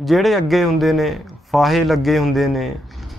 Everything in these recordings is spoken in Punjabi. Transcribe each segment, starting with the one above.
ਜਿਹੜੇ ਅੱਗੇ ਹੁੰਦੇ ਨੇ, ਫਾਹੇ ਲੱਗੇ ਹੁੰਦੇ ਨੇ,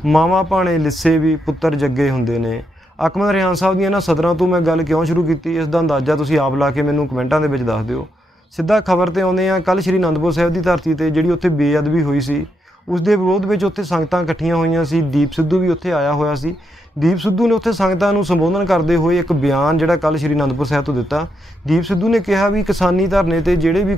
ਮਾਵਾ ਭਾਣੇ ਲਿੱਸੇ ਵੀ ਪੁੱਤਰ ਜੱਗੇ ਹੁੰਦੇ ਨੇ। ਅਕਮਲ ਰਿਹਾਨ ਸਾਹਿਬ ਦੀਆਂ ਇਹਨਾਂ ਸਦਰਾਂ ਤੋਂ ਮੈਂ ਗੱਲ ਕਿਉਂ ਸ਼ੁਰੂ ਕੀਤੀ, ਇਸ ਦਾ ਅੰਦਾਜ਼ਾ ਤੁਸੀਂ ਆਪ ਲਾ ਕੇ ਮੈਨੂੰ ਕਮੈਂਟਾਂ ਦੇ ਵਿੱਚ ਦੱਸ ਦਿਓ। ਸਿੱਧਾ ਖਬਰ ਤੇ ਆਉਂਦੇ ਆ ਕੱਲ ਸ਼੍ਰੀ ਅਨੰਦਪੁਰ ਸਾਹਿਬ ਦੀ ਧਰਤੀ ਤੇ, ਜਿਹੜੀ ਉੱਥੇ ਬੇਅਦਬੀ ਹੋਈ ਸੀ ਉਸ ਦੇ ਵਿਰੋਧ ਵਿੱਚ ਉੱਥੇ ਸੰਗਤਾਂ ਇਕੱਠੀਆਂ ਹੋਈਆਂ ਸੀ। ਦੀਪ ਸਿੱਧੂ ਵੀ ਉੱਥੇ ਆਇਆ ਹੋਇਆ ਸੀ। ਦੀਪ ਸਿੱਧੂ ਨੇ ਉੱਥੇ ਸੰਗਤਾਂ ਨੂੰ ਸੰਬੋਧਨ ਕਰਦੇ ਹੋਏ ਇੱਕ ਬਿਆਨ ਜਿਹੜਾ ਕੱਲ ਸ਼੍ਰੀ ਅਨੰਦਪੁਰ ਸਾਹਿਬ ਤੋਂ ਦਿੱਤਾ। ਦੀਪ ਸਿੱਧੂ ਨੇ ਕਿਹਾ ਵੀ ਕਿਸਾਨੀ ਧਰਨੇ ਤੇ ਜਿਹੜੇ ਵੀ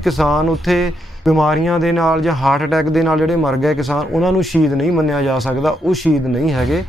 ਕਿਸਾਨ ਉੱਥੇ ਬਿਮਾਰੀਆਂ ਦੇ ਨਾਲ ਜਾਂ ਹਾਰਟ ਅਟੈਕ ਦੇ ਨਾਲ ਜਿਹੜੇ ਮਰ ਗਏ ਕਿਸਾਨ, ਉਹਨਾਂ ਨੂੰ ਸ਼ਹੀਦ ਨਹੀਂ ਮੰਨਿਆ ਜਾ ਸਕਦਾ। ਉਹ ਸ਼ਹੀਦ ਨਹੀਂ ਹੈਗੇ।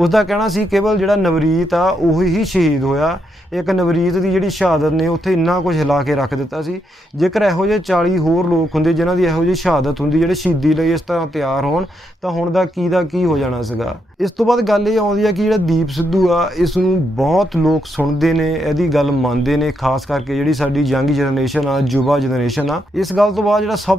ਉਸ ਦਾ ਕਹਿਣਾ ਸੀ ਕੇਵਲ ਜਿਹੜਾ ਨਵਰੀਤ ਆ, ਉਹੀ ਹੀ ਸ਼ਹੀਦ ਹੋਇਆ। ਇੱਕ ਨਵਰੀਤ ਦੀ ਜਿਹੜੀ ਸ਼ਹਾਦਤ ਨੇ, ਉੱਥੇ ਇੰਨਾ ਕੁਝ ਹਿਲਾ ਕੇ ਰੱਖ ਦਿੱਤਾ ਸੀ। ਜੇਕਰ ਇਹੋ ਜਿਹੇ 40 ਹੋਰ ਲੋਕ ਹੁੰਦੇ ਜਿਨ੍ਹਾਂ ਦੀ ਇਹੋ ਜਿਹੀ ਸ਼ਹਾਦਤ ਹੁੰਦੀ, ਜਿਹੜੇ ਸ਼ਹੀਦੀ ਲਈ ਇਸ ਤਰ੍ਹਾਂ ਤਿਆਰ ਹੋਣ, ਤਾਂ ਹੁਣ ਦਾ ਕੀ ਦਾ ਕੀ ਹੋ ਜਾਣਾ ਸੀਗਾ। ਇਸ ਤੋਂ ਬਾਅਦ ਗੱਲ ਇਹ ਆਉਂਦੀ ਹੈ ਕਿ ਜਿਹੜਾ ਦੀਪ ਸਿੱਧੂ ਆ, ਇਸ ਨੂੰ ਬਹੁਤ ਲੋਕ ਸੁਣਦੇ ਨੇ, ਇਹਦੀ ਗੱਲ ਮੰਨਦੇ ਨੇ, ਖਾਸ ਕਰਕੇ ਜਿਹੜੀ ਸਾਡੀ ਯੰਗ ਜਨਰੇਸ਼ਨ ਆ, ਯੁਵਾ ਜਨਰੇਸ਼ਨ ਆ। ਇਸ ਗੱਲ ਤੋਂ ਬਾਅਦ ਜਿਹੜਾ ਸਭ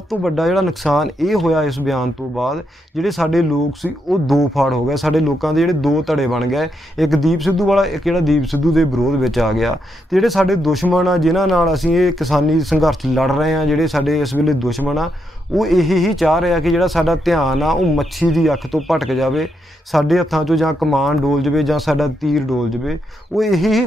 ਤੋਂ ਵੱਡਾ ਜਿਹੜਾ ਨੁਕਸਾਨ ਇਹ ਹੋਇਆ ਇਸ ਬਿਆਨ ਤੋਂ ਬਾਅਦ, ਜਿਹੜੇ ਸਾਡੇ ਲੋਕ ਸੀ, ਉਹ ਦੋ ਫਾੜ ਹੋ ਗਏ। ਸਾਡੇ ਲੋਕਾਂ ਦੇ ਜਿਹੜੇ ਦੋ ਦੋ ਧੜੇ ਬਣ ਗਏ। ਇੱਕ ਦੀਪ ਸਿੱਧੂ ਵਾਲਾ, ਇੱਕ ਜਿਹੜਾ ਦੀਪ ਸਿੱਧੂ ਦੇ ਵਿਰੋਧ ਵਿੱਚ ਆ ਗਿਆ। ਤੇ ਜਿਹੜੇ ਸਾਡੇ ਦੁਸ਼ਮਣ ਆ, ਜਿਨ੍ਹਾਂ ਨਾਲ ਅਸੀਂ ਇਹ ਕਿਸਾਨੀ ਸੰਘਰਸ਼ ਲੜ ਰਹੇ ਆ, ਜਿਹੜੇ ਸਾਡੇ ਇਸ ਵੇਲੇ ਦੁਸ਼ਮਣ ਆ, ਉਹ ਇਹ ਹੀ ਚਾਹ ਰਿਹਾ ਕਿ ਜਿਹੜਾ ਸਾਡਾ ਧਿਆਨ ਆ, ਉਹ ਮੱਛੀ ਦੀ ਅੱਖ ਤੋਂ ਭਟਕ ਜਾਵੇ। ਸਾਡੇ ਹੱਥਾਂ 'ਚੋਂ ਜਾਂ ਕਮਾਨ ਡੋਲ ਜਵੇ ਜਾਂ ਸਾਡਾ ਤੀਰ ਡੋਲ ਜਵੇ, ਉਹ ਇਹੀ ਹੀ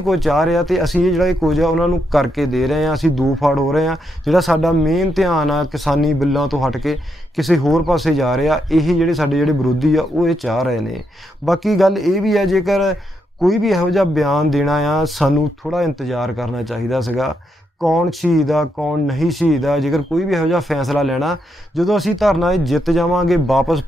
ਕੁਝ ਚਾਹ ਰਿਹਾ ਤੇ ਅਸੀਂ ਇਹ ਜਿਹੜਾ ਇਹ ਕੁਝ ਆ, ਉਹਨਾਂ ਨੂੰ ਕਰਕੇ ਦੇ ਰਹੇ ਆ, ਅਸੀਂ ਦੋ ਫਾੜ ਹੋ ਰਹੇ ਆ। ਜਿਹੜਾ ਸਾਡਾ ਮੇਨ ਧਿਆਨ ਆ, ਕਿਸਾਨੀ ਬਿੱਲਾਂ ਤੋਂ ਹਟ ਕੇ ਕਿਸੇ ਹੋਰ ਪਾਸੇ ਜਾ ਰਿਹਾ, ਇਹੀ ਜਿਹੜੇ ਸਾਡੇ ਜਿਹੜੇ ਵਿਰੋਧੀ ਆ, ਉਹ ਇਹ ਚਾਹ ਰਹੇ ਨੇ। ਬਾਕੀ ਗੱਲ ਇਹ ਵੀ ਹੈ ਜੇਕਰ ਕੋਈ ਵੀ ਇਹੋ ਜਿਹਾ ਬਿਆਨ ਦੇਣਾ ਆ, ਸਾਨੂੰ ਥੋੜਾ ਇੰਤਜ਼ਾਰ ਕਰਨਾ ਚਾਹੀਦਾ ਸੀਗਾ। ਕੌਣ ਸ਼ਹੀਦ ਆ, ਕੌਣ ਨਹੀਂ ਸ਼ਹੀਦ ਆ, ਜੇਕਰ ਕੋਈ ਵੀ ਇਹੋ ਜਿਹਾ ਫੈਸਲਾ ਲੈਣਾ, ਜਦੋਂ ਅਸੀਂ ਧਰਨਾ ਇਹ ਜਿੱਤ ਜਾਵਾਂਗੇ, ਵਾਪਸ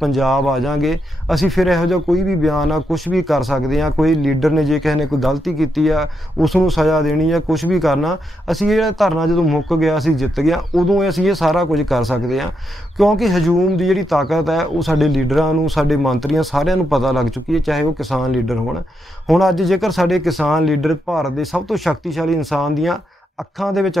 ਪੰਜਾਬ ਆ ਜਾਾਂਗੇ, ਅਸੀਂ ਫਿਰ ਇਹੋ ਜਿਹਾ ਕੋਈ ਵੀ ਬਿਆਨ ਆ ਕੁਝ ਵੀ ਕਰ ਸਕਦੇ ਆ, ਕੋਈ ਲੀਡਰ ਨੇ ਜੇ ਕਿਸੇ ਨੇ ਕੋਈ ਗਲਤੀ ਕੀਤੀ ਆ ਉਸ ਨੂੰ ਸਜ਼ਾ ਦੇਣੀ ਆ ਕੁਝ ਵੀ ਕਰਨਾ, ਅਸੀਂ ਇਹ ਧਰਨਾ ਜਦੋਂ ਮੁੱਕ ਗਿਆ, ਅਸੀਂ ਜਿੱਤ ਗਿਆ, ਉਦੋਂ ਅਸੀਂ ਇਹ ਸਾਰਾ ਕੁਝ ਕਰ ਸਕਦੇ ਆ। ਕਿਉਂਕਿ ਹਜੂਮ ਦੀ ਜਿਹੜੀ ਤਾਕਤ ਹੈ ਉਹ ਸਾਡੇ ਲੀਡਰਾਂ ਨੂੰ, ਸਾਡੇ ਮੰਤਰੀਆਂ ਸਾਰਿਆਂ ਨੂੰ ਪਤਾ ਲੱਗ ਚੁੱਕੀ ਹੈ, ਚਾਹੇ ਉਹ ਕਿਸਾਨ ਲੀਡਰ ਹੋਣ। ਹੁਣ ਅੱਜ ਜੇਕਰ ਸਾਡੇ ਕਿਸਾਨ ਲੀਡਰ ਭਾਰਤ ਦੇ ਸਭ ਤੋਂ ਸ਼ਕਤੀਸ਼ਾਲੀ ਇਨਸਾਨ ਦੀਆਂ ਅੱਖਾਂ ਦੇ ਵਿੱਚ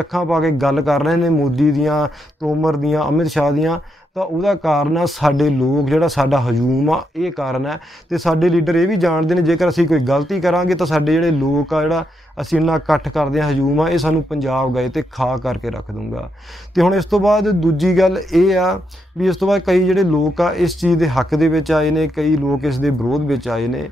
ਅੱਖਾਂ ਪਾ ਕੇ ਗੱਲ ਕਰ ਰਹੇ ਨੇ ਮੋਦੀ ਦੀਆਂ, ਤੋਮਰ ਦੀਆਂ, ਅਮਿਤ ਸ਼ਾਹ ਦੀਆਂ, ਤਾਂ ਉਹਦਾ ਕਾਰਨ ਆ ਸਾਡੇ ਲੋਕ, ਜਿਹੜਾ ਸਾਡਾ ਹਜੂਮ ਆ, ਇਹ ਕਾਰਨ ਹੈ। ਤੇ ਸਾਡੇ ਲੀਡਰ ਇਹ ਵੀ ਜਾਣਦੇ ਨੇ, ਜੇਕਰ ਅਸੀਂ ਕੋਈ ਗਲਤੀ ਕਰਾਂਗੇ ਤਾਂ ਸਾਡੇ ਜਿਹੜੇ ਲੋਕ ਆ, ਜਿਹੜਾ ਅਸੀਂ ਇੰਨਾ ਇਕੱਠ ਕਰਦੇ ਆ ਹਜੂਮ ਆ, ਇਹ ਸਾਨੂੰ ਪੰਜਾਬ ਗਏ ਤੇ ਖਾ ਕਰਕੇ ਰੱਖ ਦੂੰਗਾ ਤੇ ਹੁਣ ਇਸ ਤੋਂ ਬਾਅਦ ਦੂਜੀ ਗੱਲ ਇਹ ਆ ਵੀ ਇਸ ਤੋਂ ਬਾਅਦ ਕਈ ਜਿਹੜੇ ਲੋਕ ਆ, ਇਸ ਚੀਜ਼ ਦੇ ਹੱਕ ਦੇ ਵਿੱਚ ਆਏ ਨੇ, ਕਈ ਲੋਕ ਇਸ ਦੇ ਵਿਰੋਧ ਵਿੱਚ ਆਏ ਨੇ।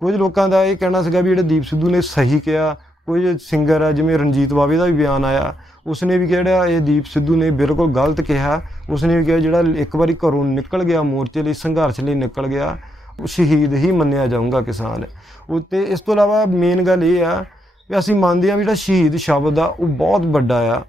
ਕੁਝ ਲੋਕਾਂ ਦਾ ਇਹ ਕਹਿਣਾ ਸੀਗਾ ਵੀ ਜਿਹੜਾ ਦੀਪ ਸਿੱਧੂ ਨੇ ਸਹੀ ਕਿਹਾ ਕੁਝ ਸਿੰਗਰ ਆ, ਜਿਵੇਂ ਰਣਜੀਤ ਬਾਵੇ ਦਾ ਵੀ ਬਿਆਨ ਆਇਆ। ਉਸਨੇ ਵੀ ਕਿਹੜਾ ਇਹ ਦੀਪ ਸਿੱਧੂ ਨੇ ਬਿਲਕੁਲ ਗਲਤ ਕਿਹਾ। ਉਸਨੇ ਵੀ ਕਿਹਾ ਜਿਹੜਾ ਇੱਕ ਵਾਰੀ ਘਰੋਂ ਨਿਕਲ ਗਿਆ ਮੋਰਚੇ ਲਈ, ਸੰਘਰਸ਼ ਲਈ ਨਿਕਲ ਗਿਆ, ਉਹ ਸ਼ਹੀਦ ਹੀ ਮੰਨਿਆ ਜਾਊਗਾ ਕਿਸਾਨ। ਉੱਤੇ ਇਸ ਤੋਂ ਇਲਾਵਾ ਮੇਨ ਗੱਲ ਇਹ ਆ ਵੀ ਅਸੀਂ ਮੰਨਦੇ ਆ ਵੀ ਜਿਹੜਾ ਸ਼ਹੀਦ ਸ਼ਬਦ ਆ, ਉਹ ਬਹੁਤ ਵੱਡਾ ਆ।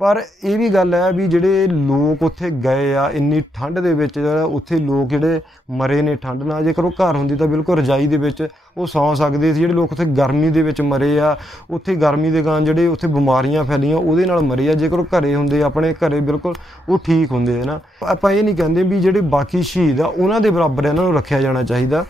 ਪਰ ਇਹ ਵੀ ਗੱਲ ਹੈ ਵੀ ਜਿਹੜੇ ਲੋਕ ਉੱਥੇ ਗਏ ਆ, ਇੰਨੀ ਠੰਡ ਦੇ ਵਿੱਚ ਉੱਥੇ ਲੋਕ ਜਿਹੜੇ ਮਰੇ ਨੇ ਠੰਡ ਨਾਲ, ਜੇਕਰ ਉਹ ਘਰ ਹੁੰਦੀ ਤਾਂ ਬਿਲਕੁਲ ਰਜਾਈ ਦੇ ਵਿੱਚ ਉਹ ਸੌਂ ਸਕਦੇ ਸੀ। ਜਿਹੜੇ ਲੋਕ ਉੱਥੇ ਗਰਮੀ ਦੇ ਵਿੱਚ ਮਰੇ ਆ, ਉੱਥੇ ਗਰਮੀ ਦੇ ਕਾਰਨ ਜਿਹੜੇ ਉੱਥੇ ਬਿਮਾਰੀਆਂ ਫੈਲੀਆਂ, ਉਹਦੇ ਨਾਲ ਮਰੇ ਆ। ਜੇਕਰ ਉਹ ਘਰੇ ਹੁੰਦੇ, ਆਪਣੇ ਘਰੇ ਬਿਲਕੁਲ ਉਹ ਠੀਕ ਹੁੰਦੇ ਹੈ ਨਾ। ਆਪਾਂ ਇਹ ਨਹੀਂ ਕਹਿੰਦੇ ਵੀ ਜਿਹੜੇ ਬਾਕੀ ਸ਼ਹੀਦ ਆ, ਉਹਨਾਂ ਦੇ ਬਰਾਬਰ ਇਹਨਾਂ ਨੂੰ ਰੱਖਿਆ ਜਾਣਾ ਚਾਹੀਦਾ।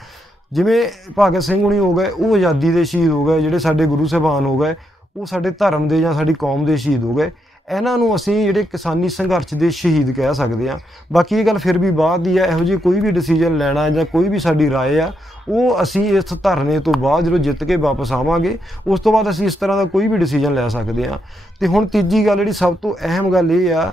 ਜਿਵੇਂ ਭਗਤ ਸਿੰਘ ਹੁਣੀ ਹੋ ਗਏ, ਉਹ ਆਜ਼ਾਦੀ ਦੇ ਸ਼ਹੀਦ ਹੋ ਗਏ। ਜਿਹੜੇ ਸਾਡੇ ਗੁਰੂ ਸਾਹਿਬਾਨ ਹੋ ਗਏ, ਉਹ ਸਾਡੇ ਧਰਮ ਦੇ ਜਾਂ ਸਾਡੀ ਕੌਮ ਦੇ ਸ਼ਹੀਦ ਹੋ ਗਏ। ਇਹਨਾਂ ਨੂੰ ਅਸੀਂ ਜਿਹੜੇ ਕਿਸਾਨੀ ਸੰਘਰਸ਼ ਦੇ ਸ਼ਹੀਦ ਕਹਿ ਸਕਦੇ ਆ ਬਾਕੀ ਇਹ ਗੱਲ ਫਿਰ ਵੀ ਬਾਅਦ ਦੀ ਆ ਇਹੋ ਜਿਹੀ ਕੋਈ ਵੀ ਡਿਸੀਜਨ ਲੈਣਾ ਜਾਂ ਕੋਈ ਵੀ ਸਾਡੀ رائے ਆ ਉਹ ਅਸੀਂ ਇਸ ਧਰਨੇ ਤੋਂ ਬਾਅਦ ਜਦੋਂ ਜਿੱਤ ਕੇ ਵਾਪਸ ਆਵਾਂਗੇ ਉਸ ਤੋਂ ਬਾਅਦ ਅਸੀਂ ਇਸ ਤਰ੍ਹਾਂ ਦਾ ਕੋਈ ਵੀ ਡਿਸੀਜਨ ਲੈ ਸਕਦੇ ਆ ਤੇ ਹੁਣ ਤੀਜੀ ਗੱਲ ਜਿਹੜੀ ਸਭ ਤੋਂ ਅਹਿਮ ਗੱਲ ਇਹ ਆ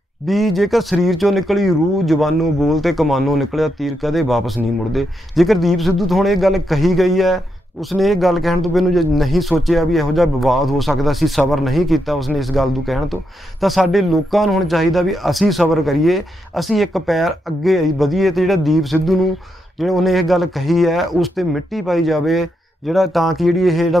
ਵੀ ਜੇਕਰ ਸਰੀਰ ਚੋਂ ਨਿਕਲੀ ਰੂਹ ਜ਼ਬਾਨੋਂ ਬੋਲ ਤੇ ਕਮਾਨੋਂ ਨਿਕਲਿਆ ਤੀਰ ਕਦੇ ਵਾਪਸ ਨਹੀਂ ਮੁੜਦੇ ਜੇਕਰ ਦੀਪ ਸਿੱਧੂ ਤੋਂ ਹੁਣ ਇਹ ਗੱਲ ਕਹੀ ਗਈ ਹੈ ਉਸਨੇ ਇਹ ਗੱਲ ਕਹਿਣ ਤੋਂ ਪਹਿਲਾਂ ਜੇ ਨਹੀਂ ਸੋਚਿਆ ਵੀ ਇਹੋ ਜਿਹਾ ਵਿਵਾਦ ਹੋ ਸਕਦਾ ਸੀ, ਸਬਰ ਨਹੀਂ ਕੀਤਾ ਉਸਨੇ ਇਸ ਗੱਲ ਨੂੰ ਕਹਿਣ ਤੋਂ, ਤਾਂ ਸਾਡੇ ਲੋਕਾਂ ਨੂੰ ਹੁਣ ਚਾਹੀਦਾ ਵੀ ਅਸੀਂ ਸਬਰ ਕਰੀਏ, ਅਸੀਂ ਇੱਕ ਪੈਰ ਅੱਗੇ ਵਧੀਏ ਤੇ ਜਿਹੜਾ ਦੀਪ ਸਿੱਧੂ ਨੂੰ, ਜਿਹੜੇ ਉਹਨੇ ਇਹ ਗੱਲ ਕਹੀ ਹੈ, ਉਸ ਤੇ ਮਿੱਟੀ ਪਾਈ ਜਾਵੇ ਜਿਹੜਾ ਤਾਂ ਕਿ ਜਿਹੜੀ ਇਹ ਜਿਹੜਾ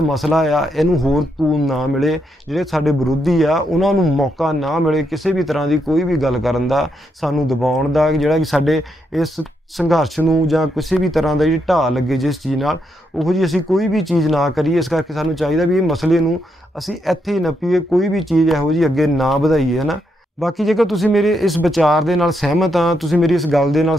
ਮਸਲਾ ਆ, ਇਹਨੂੰ ਹੋਰ ਤੂਲ ਨਾ ਮਿਲੇ, ਜਿਹੜੇ ਸਾਡੇ ਵਿਰੋਧੀ ਆ, ਉਹਨਾਂ ਨੂੰ ਮੌਕਾ ਨਾ ਮਿਲੇ ਕਿਸੇ ਵੀ ਤਰ੍ਹਾਂ ਦੀ ਕੋਈ ਵੀ ਗੱਲ ਕਰਨ ਦਾ, ਸਾਨੂੰ ਦਬਾਉਣ ਦਾ, ਜਿਹੜਾ ਕਿ ਸਾਡੇ ਇਸ ਸੰਘਰਸ਼ ਨੂੰ ਜਾਂ ਕਿਸੇ ਵੀ ਤਰ੍ਹਾਂ ਦਾ ਜਿਹੜੀ ਢਾਹ ਲੱਗੇ ਜਿਸ ਚੀਜ਼ ਨਾਲ, ਉਹੋ ਜੀ ਅਸੀਂ ਕੋਈ ਵੀ ਚੀਜ਼ ਨਾ ਕਰੀਏ, ਇਸ ਕਰਕੇ ਸਾਨੂੰ ਚਾਹੀਦਾ ਵੀ ਇਹ ਮਸਲੇ ਨੂੰ ਅਸੀਂ ਇੱਥੇ ਹੀ ਨੱਪੀਏ, ਕੋਈ ਵੀ ਚੀਜ਼ ਇਹੋ ਜੀ ਅੱਗੇ ਨਾ ਵਧਾਈਏ, ਹਨਾ? ਬਾਕੀ ਜੇਕਰ ਤੁਸੀਂ ਮੇਰੇ ਇਸ ਵਿਚਾਰ ਦੇ ਨਾਲ ਸਹਿਮਤ ਆ, ਤੁਸੀਂ ਮੇਰੀ ਇਸ ਗੱਲ ਦੇ ਨਾਲ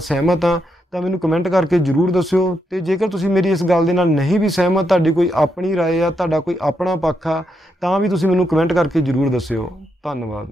ਸਹਿਮਤ ਆ ਤਾਂ ਮੈਨੂੰ ਕਮੈਂਟ ਕਰਕੇ ਜਰੂਰ ਦੱਸਿਓ ਤੇ ਜੇਕਰ ਤੁਸੀਂ ਮੇਰੀ ਇਸ ਗੱਲ ਦੇ ਨਾਲ ਨਹੀਂ ਵੀ ਸਹਿਮਤ ਤੁਹਾਡੀ ਕੋਈ ਆਪਣੀ رائے ਆ ਤੁਹਾਡਾ ਕੋਈ ਆਪਣਾ ਪੱਖ ਆ ਤਾਂ ਵੀ ਤੁਸੀਂ ਮੈਨੂੰ ਕਮੈਂਟ ਕਰਕੇ ਜਰੂਰ ਦੱਸਿਓ ਧੰਨਵਾਦ